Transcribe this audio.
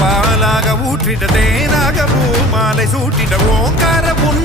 பாலாக ஊற்றிட தேனாக பூ மாலை சூட்டிட ஓங்கார புல்